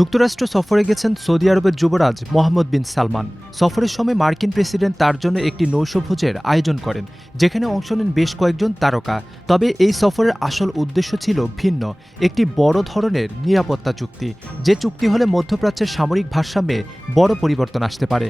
যুক্তরাষ্ট্র সফরে গেছেন সৌদি আরবের যুবরাজ মোহাম্মদ বিন সালমান। সফরের সময় মার্কিন প্রেসিডেন্ট তার জন্য একটি নৌশভোজের আয়োজন করেন, যেখানে অংশ নেন বেশ কয়েকজন তারকা। তবে এই সফরের আসল উদ্দেশ্য ছিল ভিন্ন, একটি বড় ধরনের নিরাপত্তা চুক্তি, যে চুক্তি হলে মধ্যপ্রাচ্যের সামরিক ভারসাম্যে বড় পরিবর্তন আসতে পারে।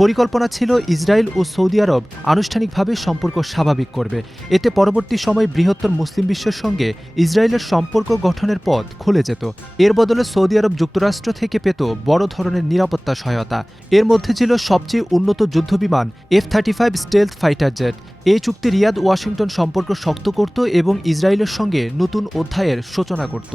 পরিকল্পনা ছিল ইসরায়েল ও সৌদি আরব আনুষ্ঠানিকভাবে সম্পর্ক স্বাভাবিক করবে। এতে পরবর্তী সময় বৃহত্তর মুসলিম বিশ্বের সঙ্গে ইসরায়েলের সম্পর্ক গঠনের পথ খুলে যেত। এর বদলে সৌদি আরব যুক্তরাষ্ট্র থেকে পেত বড় ধরনের নিরাপত্তা সহায়তা। এর মধ্যে ছিল সবচেয়ে উন্নত যুদ্ধবিমান F thirty five stealth fighter jet. এই চুক্তি রিয়াদ ওয়াশিংটন সম্পর্ক শক্ত করত এবং ইসরায়েলের সঙ্গে নতুন অধ্যায়ের সূচনা করত।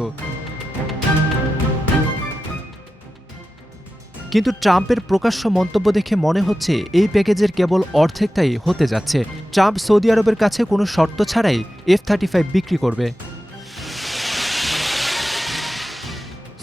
কিন্তু ট্রাম্পের প্রকাশ্য মন্তব্য দেখে মনে হচ্ছে এই প্যাকেজের কেবল অর্ধেকটাই হতে যাচ্ছে। ট্রাম্প সৌদি আরবের কাছে কোনো শর্ত ছাড়াই এফ থার্টি ফাইভ বিক্রি করবে।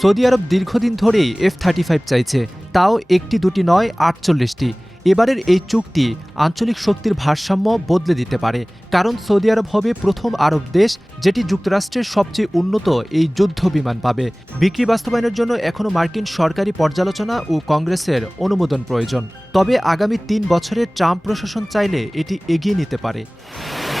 সৌদি আরব দীর্ঘদিন ধরেই এফ থার্টি ফাইভ চাইছে। তাও একটি, দুটি নয়, আটচল্লিশটি। এবারের এই চুক্তি আঞ্চলিক শক্তির ভারসাম্য বদলে দিতে পারে, কারণ সৌদি আরব হবে প্রথম আরব দেশ যেটি যুক্তরাষ্ট্রের সবচেয়ে উন্নত এই যুদ্ধ বিমান পাবে। বিক্রি বাস্তবায়নের জন্য এখনও মার্কিন সরকারি পর্যালোচনা ও কংগ্রেসের অনুমোদন প্রয়োজন। তবে আগামী তিন বছরে ট্রাম্প প্রশাসন চাইলে এটি এগিয়ে নিতে পারে।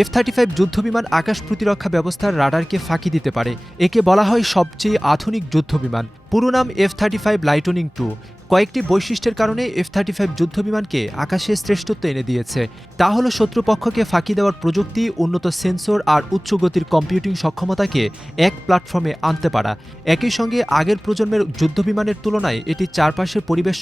এফ থার্টি ফাইভ যুদ্ধবিমান আকাশ প্রতিরক্ষা ব্যবস্থার রাডারকে ফাঁকি দিতে পারে। একে বলা হয় সবচেয়ে আধুনিক যুদ্ধবিমান। পুরো নাম F thirty five lightning two কয়েকটি বৈশিষ্ট্যের কারণে এফ থার্টি ফাইভ যুদ্ধবিমানকে আকাশে শ্রেষ্ঠত্ব এনে দিয়েছে। তা হল শত্রুপক্ষকে ফাঁকি দেওয়ার প্রযুক্তি, উন্নত সেন্সর আর উচ্চ গতির কম্পিউটিং সক্ষমতাকে এক প্ল্যাটফর্মে আনতে পারা। একই সঙ্গে আগের প্রজন্মের যুদ্ধবিমানের তুলনায় এটি চারপাশের পরিবেশ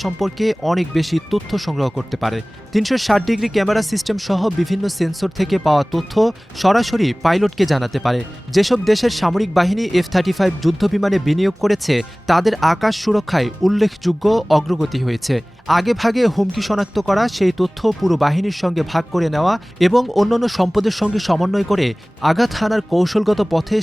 সম্পর্কে অনেক বেশি তথ্য সংগ্রহ করতে পারে। তিনশো ষাট ডিগ্রি ক্যামেরা সিস্টেম সহ বিভিন্ন সেন্সর থেকে পাওয়া তথ্য সরাসরি পাইলটকে জানাতে পারে। যেসব দেশের সামরিক বাহিনী এফ থার্টি ফাইভ যুদ্ধবিমানে বিনিয়োগ করেছে তাদের আকাশ সুরক্ষায় উল্লেখযোগ্য অগ্রগতি হয়েছে। আগে ভাগে হুমকি শনাক্ত করা, সেই তথ্য পুরো বাহিনীর সঙ্গে ভাগ করে নেওয়া এবং অন্যান্য সম্পদের সঙ্গে সমন্বয় করে আঘাত হানার কৌশলগত পথে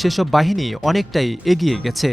সেসব বাহিনী অনেকটাই এগিয়ে গেছে।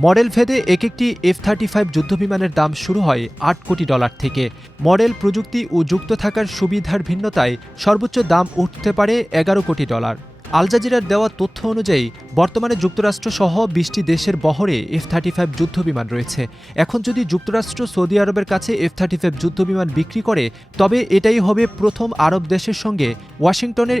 মডেল ভেদে এক একটি এফ থার্টি ফাইভ যুদ্ধবিমানের দাম শুরু হয় আট কোটি ডলার থেকে। মডেল প্রযুক্তি ও যুক্ত থাকার সুবিধার ভিন্নতায় সর্বোচ্চ দাম উঠতে পারে এগারো কোটি ডলার। আল জাজিরার দেওয়া তথ্য অনুযায়ী, বর্তমানে যুক্তরাষ্ট্র সহ বিশটি দেশের বহরে এফ থার্টি ফাইভ যুদ্ধবিমান রয়েছে। এখন যদি যুক্তরাষ্ট্র সৌদি আরবের কাছে এফ থার্টি ফাইভ যুদ্ধবিমান বিক্রি করে, তবে এটাই হবে প্রথম আরব দেশের সঙ্গে ওয়াশিংটনের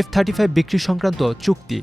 এফ থার্টি ফাইভ বিক্রি সংক্রান্ত চুক্তি।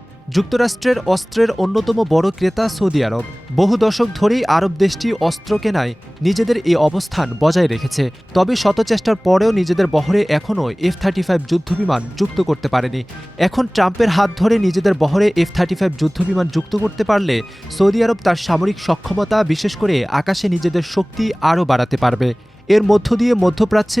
যুক্তরাষ্ট্রের অস্ত্রের অন্যতম বড় ক্রেতা সৌদি আরব। বহু দশক ধরেই আরব দেশটি অস্ত্র কেনায় নিজেদের এই অবস্থান বজায় রেখেছে। তবে শত চেষ্টার পরেও নিজেদের বহরে এখনও এফ থার্টি ফাইভ যুদ্ধবিমান যুক্ত করতে পারেনি। এখন ট্রাম্পের হাত ধরে নিজেদের বহরে এফ থার্টি ফাইভ যুদ্ধবিমান যুক্ত করতে পারলে সৌদি আরব তার সামরিক সক্ষমতা, বিশেষ করে আকাশে নিজেদের শক্তি আরও বাড়াতে পারবে। এর মধ্য দিয়ে মধ্যপ্রাচ্যে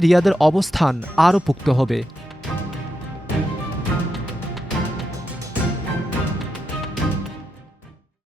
রিয়াদের অবস্থান আরও পুক্ত হবে।